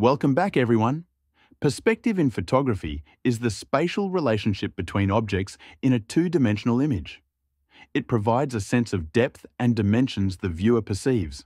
Welcome back, everyone. Perspective in photography is the spatial relationship between objects in a two-dimensional image. It provides a sense of depth and dimensions the viewer perceives.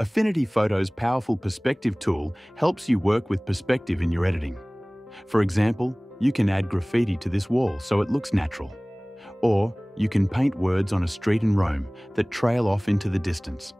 Affinity Photo's powerful perspective tool helps you work with perspective in your editing. For example, you can add graffiti to this wall so it looks natural. Or you can paint words on a street in Rome that trail off into the distance.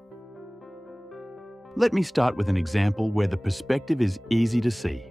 Let me start with an example where the perspective is easy to see.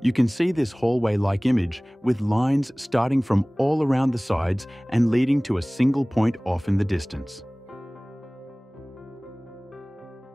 You can see this hallway-like image with lines starting from all around the sides and leading to a single point off in the distance.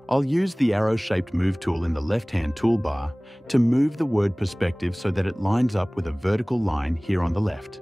I'll use the arrow-shaped move tool in the left-hand toolbar to move the word perspective so that it lines up with a vertical line here on the left.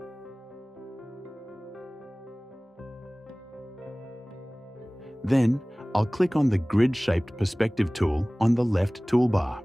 Then, I'll click on the grid-shaped perspective tool on the left toolbar.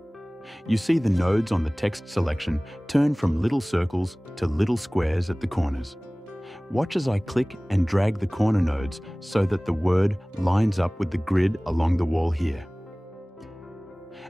You see the nodes on the text selection turn from little circles to little squares at the corners. Watch as I click and drag the corner nodes so that the word lines up with the grid along the wall here.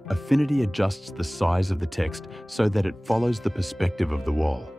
Affinity adjusts the size of the text so that it follows the perspective of the wall.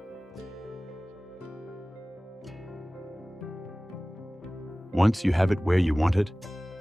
Once you have it where you want it,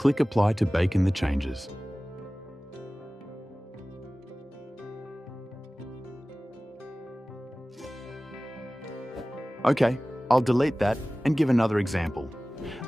click Apply to bake in the changes. Okay, I'll delete that and give another example.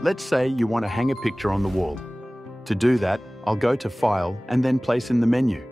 Let's say you want to hang a picture on the wall. To do that, I'll go to File and then Place in the menu.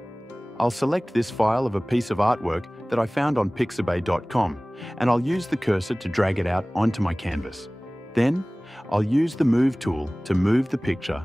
I'll select this file of a piece of artwork that I found on pixabay.com and I'll use the cursor to drag it out onto my canvas. Then, I'll use the Move tool to move the picture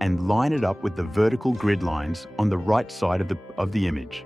and line it up with the vertical grid lines on the right side of the, of the image.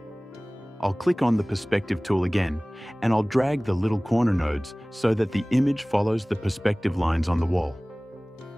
I'll click on the Perspective tool again, and I'll drag the little corner nodes so that the image follows the perspective lines on the wall.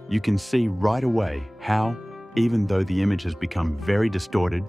You can see right away how, even though the image has become very distorted,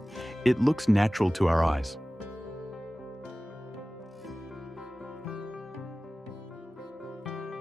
it looks natural to our eyes.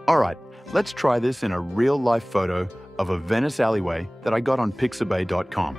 Alright, let's try this in a real-life photo of a Venice alleyway that I got on pixabay.com.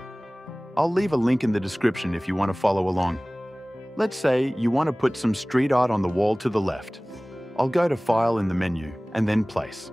I'll leave a link in the description if you want to follow along. Let's say you want to put some street art on the wall to the left. I'll go to File in the menu and then Place.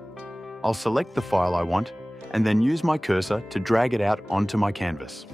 I'll select the file I want and then use my cursor to drag it out onto my canvas.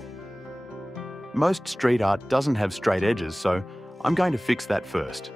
Most street art doesn't have straight edges, so I'm going to fix that first.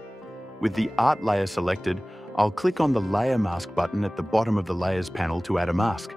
With the Art layer selected, I'll click on the Layer Mask button at the bottom of the Layers panel to add a mask.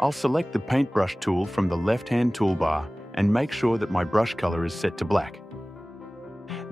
I'll select the Paintbrush tool from the left-hand toolbar and make sure that my brush color is set to black.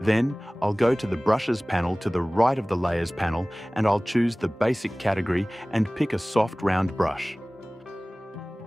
Then I'll go to the Brushes panel to the right of the Layers panel and I'll choose the Basic category and pick a soft round brush.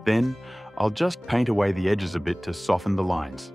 Then I'll just paint away the edges a bit to soften the lines.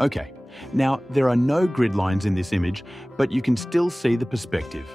Okay, now there are no grid lines in this image, but you can still see the perspective.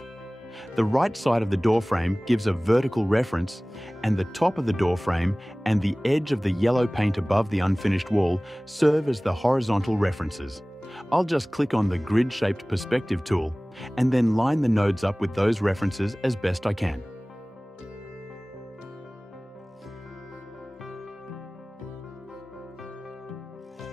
The right side of the door frame gives a vertical reference, and the top of the door frame and the edge of the yellow paint above the unfinished wall serve as the horizontal references. I'll just click on the grid-shaped perspective tool and then line the nodes up with those references as best I can.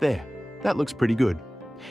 There, that looks pretty good.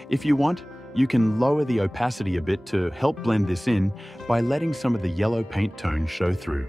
If you want, you can lower the opacity a bit to help blend this in by letting some of the yellow paint tone show through.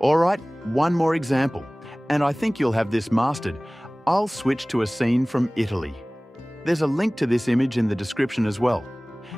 Alright, one more example, and I think you'll have this mastered. I'll switch to a scene from Italy. There's a link to this image in the description as well.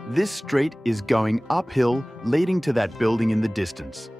This street is going uphill, leading to that building in the distance.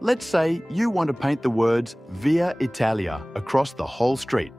Let's say you want to paint the words Via Italia across the whole street.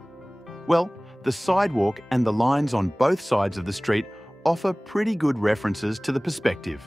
Well, the sidewalk and the lines on both sides of the street offer pretty good references to the perspective.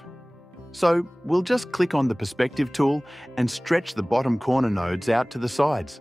So we'll just click on the perspective tool and stretch the bottom corner nodes out to the sides.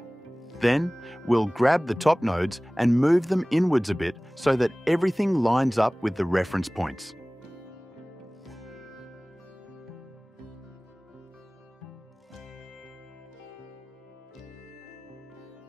Then we'll grab the top nodes and move them inwards a bit so that everything lines up with the reference points.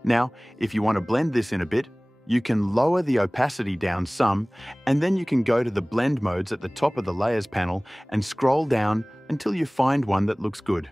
Now, if you want to blend this in a bit, You can lower the opacity down some, and then you can go to the blend modes at the top of the layers panel and scroll down until you find one that looks good.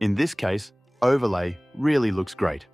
In this case, overlay really looks great.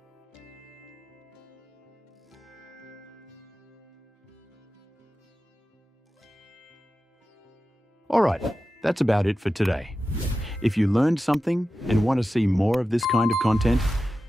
Alright, that's about it for today. If you learned something and want to see more of this kind of content,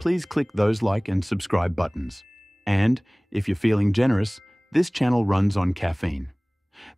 please click those like and subscribe buttons. And if you're feeling generous, this channel runs on caffeine.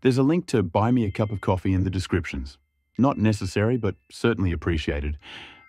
There's a link to buy me a cup of coffee in the descriptions. Not necessary, but certainly appreciated.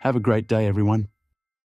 Have a great day, everyone.